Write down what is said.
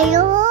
Hello.